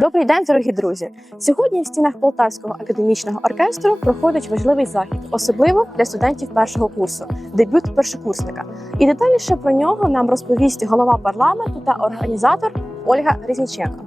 Добрий день, дорогі друзі! Сьогодні в стінах Полтавського академічного оркестру проходить важливий захід, особливо для студентів першого курсу дебют першокурсника. І детальніше про нього нам розповість голова парламенту та організатор Ольга Різніченко.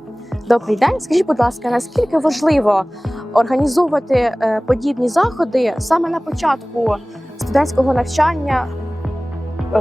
Добрий день. Скажіть, будь ласка, наскільки важливо організовувати е, подібні заходи саме на початку студентського навчання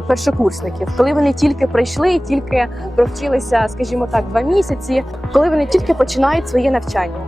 першокурсників, коли вони тільки прийшли, тільки провчилися, скажімо так, два місяці, коли вони тільки починають своє навчання.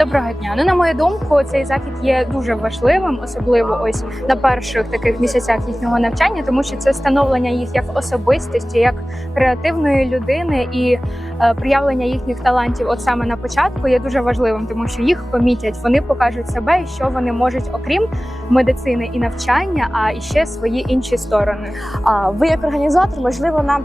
Доброго дня. Ну на мою думку, цей захід є дуже важливим, особливо ось на перших таких місяцях їхнього навчання, тому що це становлення їх як особистості, як креативної людини і е, проявлення їхніх талантів, от саме на початку, є дуже важливим, тому що їх помітять, вони покажуть себе що вони можуть, окрім медицини і навчання, а і ще свої інші сторони. А ви, як організатор, можливо, нам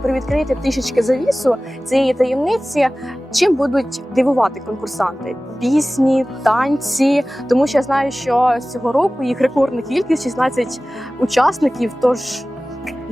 привідкриєте трішечки завісу цієї таємниці, чим будуть дивувати конкурсанти? Пісні, танці, тому що я знаю, що з цього року їх рекордна кількість 16 учасників. Тож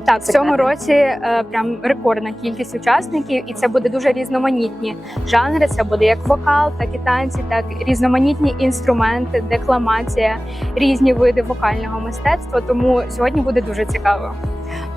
Так, в цьому році е, прям рекордна кількість учасників, і це буде дуже різноманітні жанри. Це буде як вокал, так і танці, так і різноманітні інструменти, декламація, різні види вокального мистецтва. Тому сьогодні буде дуже цікаво.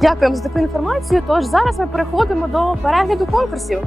дякуємо за таку інформацію. Тож зараз ми переходимо до перегляду конкурсів.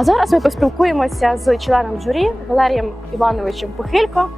А зараз ми поспілкуємося з членом журі Валерієм Івановичем Похилько.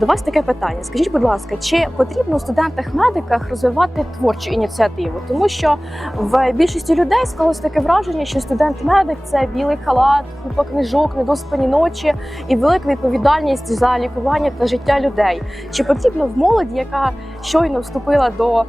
До вас таке питання. Скажіть, будь ласка, чи потрібно у студентах-медиках розвивати творчу ініціативу? Тому що в більшості людей склалось таке враження, що студент-медик це білий халат, купа книжок, недоспані ночі і велика відповідальність за лікування та життя людей. Чи потрібно в молоді, яка щойно вступила до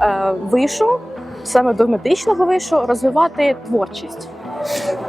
е, вишу, саме до медичного вишу, розвивати творчість?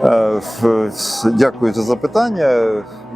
Е, Дякую за запитання.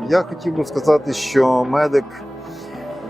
Я хотів би сказати, що медик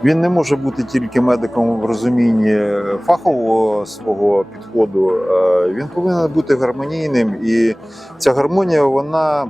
він не може бути тільки медиком в розумінні фахового свого підходу. е, Він повинен бути гармонійним, і ця гармонія вона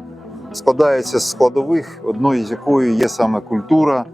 складається з складових, одною з якої є саме культура,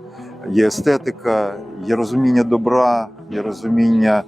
є естетика, є розуміння добра, є розуміння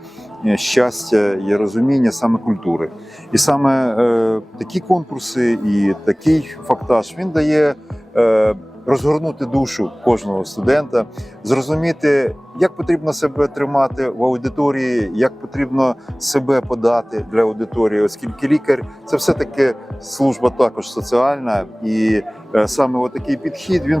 щастя, є розуміння саме культури. І саме е, такі конкурси і такий фактаж він дає е, розгорнути душу кожного студента, зрозуміти, як потрібно себе тримати в аудиторії, як потрібно себе подати для аудиторії, оскільки лікар це все таки служба також соціальна, і е, саме отакий підхід він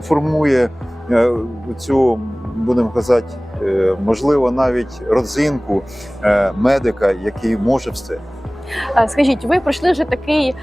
формує е, цю, будемо казати, е, можливо, навіть родзинку медика, який може все. Скажіть, ви пройшли вже такий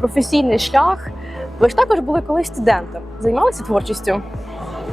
професійний шлях. Ви ж також були колись студентом, займалися творчістю?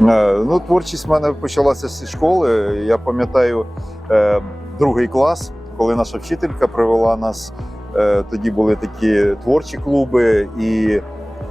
Е, Ну, творчість в мене почалася зі школи. Я пам'ятаю е, другий клас, коли наша вчителька привела нас. е, Тоді були такі творчі клуби, і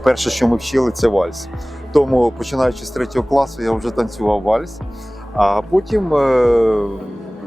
перше, що ми вчили, це вальс. Тому, починаючи з третього класу, я вже танцював вальс. А потім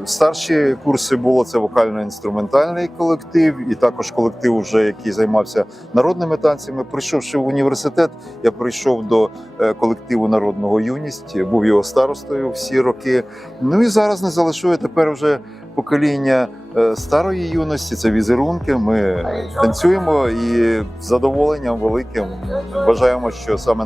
Старші курси було це вокально-інструментальний колектив, і також колектив, вже який займався народними танцями. Прийшовши в університет, я прийшов до е, колективу народного юність, був його старостою всі роки. Ну і зараз не залишує тепер вже покоління е, старої юності. Це візерунки. Ми танцюємо і з задоволенням великим вважаємо, що саме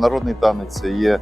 народний танець це є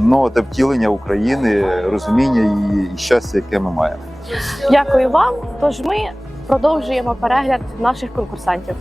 ну, те втілення України, розуміння її і щастя, яке ми маємо. Дякую вам. Тож ми продовжуємо перегляд наших конкурсантів.